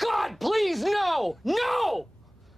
God, please, no! No!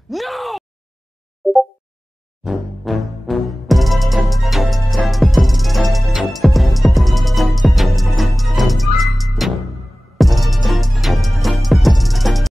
No!